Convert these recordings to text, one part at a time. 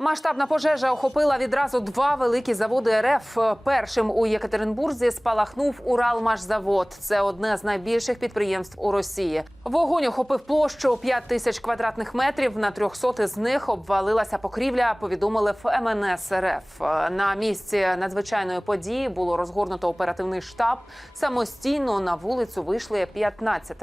Масштабна пожежа охопила відразу два великі заводи РФ. Першим у Єкатеринбурзі спалахнув Уралмашзавод. Це одне з найбільших підприємств у Росії. Вогонь охопив площу 5 тисяч квадратних метрів. На 300 з них обвалилася покрівля. Повідомили в МНС РФ. На місці надзвичайної події було розгорнуто оперативний штаб. Самостійно на вулицю вийшли 15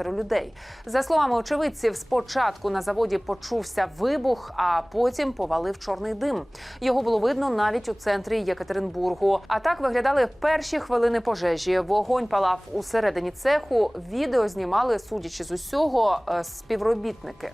людей. За словами очевидців, спочатку на заводі почувся вибух, а потім повалив чорний дим. Його було видно навіть у центрі Єкатеринбургу. А так виглядали перші хвилини пожежі. Вогонь палав у середині цеху. Відео знімали, судячи з усього, е, співробітники.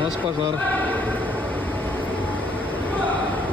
У нас пожар.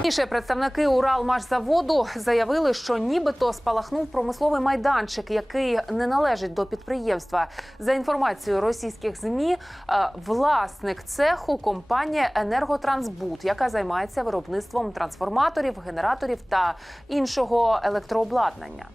Раніше представники Уралмашзаводу заявили, що нібито спалахнув промисловий майданчик, який не належить до підприємства. За інформацією російських змі, е, власник цеху компанія Енерготрансбут, яка займається виробництвом трансформаторів, генераторів та іншого електрообладнання.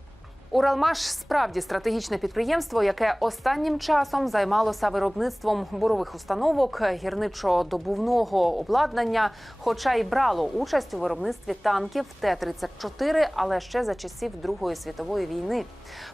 Уралмаш справді стратегічне підприємство, яке останнім часом займалося виробництвом бурових установок, гірничо-добувного обладнання, хоча й брало участь у виробництві танків Т-34, але ще за часів Другої світової війни.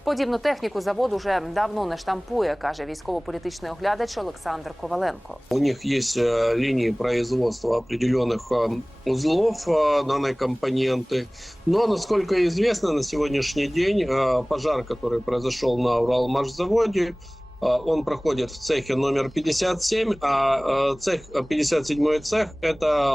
Подібну техніку завод уже давно не штампує, каже військово-політичний оглядач Олександр Коваленко. У них есть э, линии производства определенных э, узлов э, нанокомпоненты. Но, насколько известно, на сегодняшний день э, пожар, который произошел на Уралмашзаводе, э, он проходит в цехе номер 57, а цех, 57 цех – это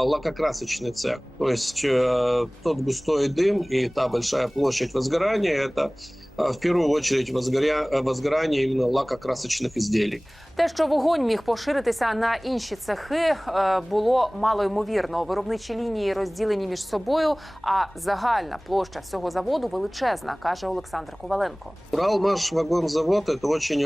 лакокрасочный цех. То есть э, тот густой дым и та большая площадь возгорания – это в первую очередь возгоря, э, возгорание именно лакокрасочных изделий. Те, що вогонь міг поширитися на інші цехи, е, було мало ймовірно. Виробничі лінії розділені між собою, а загальна площа всього заводу величезна, каже Олександр Коваленко. Уралмашвагонзавод – это очень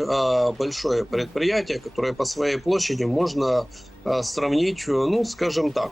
э, большое предприятие, которое по своей площади можно э, сравнить, э, ну, скажем так,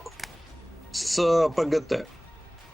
с ПГТ.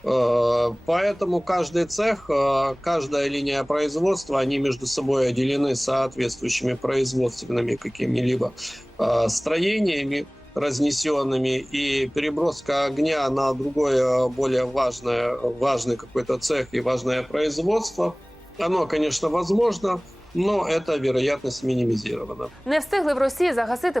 Э, Поэтому каждый цех, э, каждая линия производства, они между собой отделены соответствующими производственными какими-либо э, строениями разнесенными, и переброска огня на другое, более важное, важный какой-то цех и важное производство, оно, конечно, возможно, но эта вероятность минимизирована. Не встигли в Росії загасити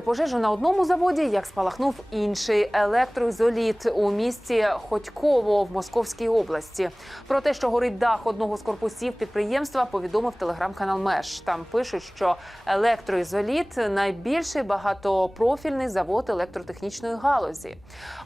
пожежу на одному заводі, як спалахнув інший електроізоліт у місті Ходьково в Московській області. Про те, що горить дах одного з корпусів підприємства, повідомив телеграм-канал Меш. Там пишуть, що електроізоліт найбільший багатопрофільний завод електротехнічної галузі.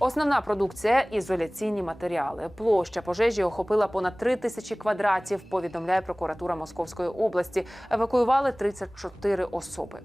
Основна продукція ізоляційні матеріали. Площа пожежі охопила понад 3 тисячі квадратів. Повідомляє прокуратура Московської області. Евакуювали 34 особи.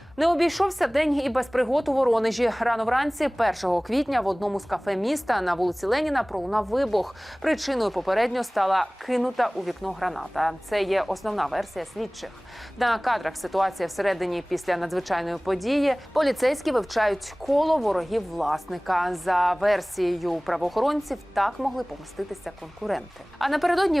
Не обійшовся день і без пригод у Воронежі. Рано вранці, 1 квітня, в одному з кафе міста на вулиці Леніна пролунав вибух. Причиною попередньо стала кинута у вікно граната. Це є основна версія слідчих. На кадрах ситуація всередині після надзвичайної події. Поліцейські вивчають коло ворогів власника. За версією правоохоронців, так могли помститися конкуренти. А напередодні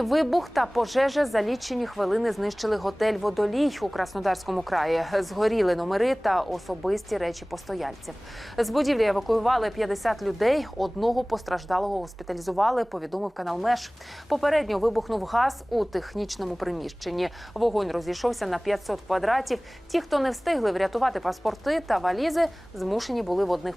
вибух та пожежа за лічені хвилини знищили готель Водолій у Краснодарському краї. Згоріли номери та особисті речі постояльців. З будівлі евакуювали 50 людей. Одного постраждалого госпіталізували. Повідомив канал Меш. Попередньо вибухнув газ у технічному приміщенні. Вогонь розійшовся на 500 квадратів. Ті, хто не встигли врятувати паспорти та валізи, змушені були в одних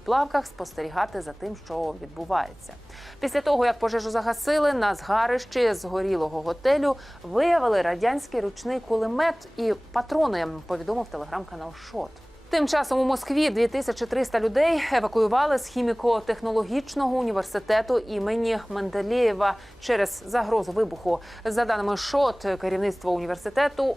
плавках спостерігати за тим, що відбувається. Після того, як пожежу загасили, на згарищі згорілого готелю виявили радянський ручний кулемет і патрони. Повідомив телеграм-канал Шот. Тим часом у Москві 2300 людей евакуювали з хіміко-технологічного університету імені Менделєєва через загрозу вибуху. За даними ШОТ, керівництво університету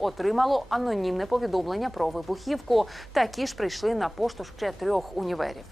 отримало анонімне повідомлення про вибухівку. Такі ж прийшли на пошту ще трьох універів.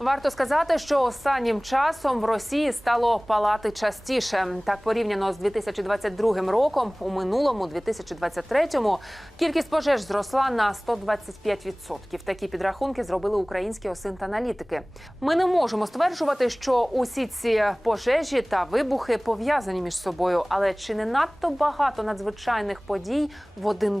Варто сказати, що останнім часом в Росії стало палати частіше. Так порівняно з 2022 роком, у минулому 2023-му кількість пожеж зросла на 125%. Такі підрахунки зробили українські осинт-аналітики. Ми не можемо стверджувати, що усі ці пожежі та вибухи пов'язані між собою. Але чи не надто багато надзвичайних подій в один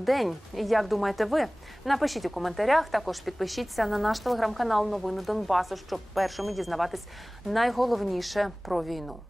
день? Як думаєте ви? Напишіть у коментарях. Також підпишіться на наш телеграм-канал Новини Донбасу, щоб першими дізнаватись найголовніше про війну.